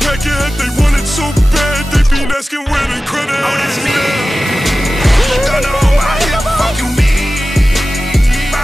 packet. They want it so bad, they be asking where the credit. Oh, that's me. You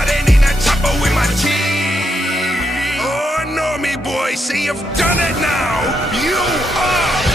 ain't in that chopper with my team. Oh, know me, boy. You've done it now. You are.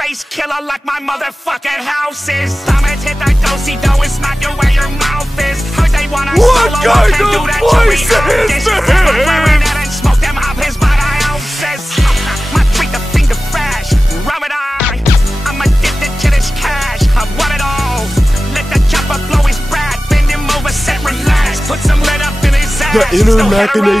Killer like my motherfucking house is. Hit that dosey dough and smack you where your mouth is. Heard they wanna What solo, I kind can of do that place Joey is this? Take clarinet and smoke them up his by the ounces. My treat the finger fresh, rub. I'm addicted to this cash, I want it all. Let the chopper blow his brat, bend him over, set relax. Put some lead up in his ass. The inner Still got a roll.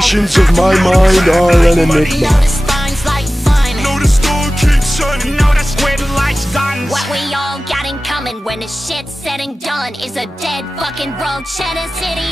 machinations of my mind are an enigma. When the shit's said and done is a dead fucking road cheddar city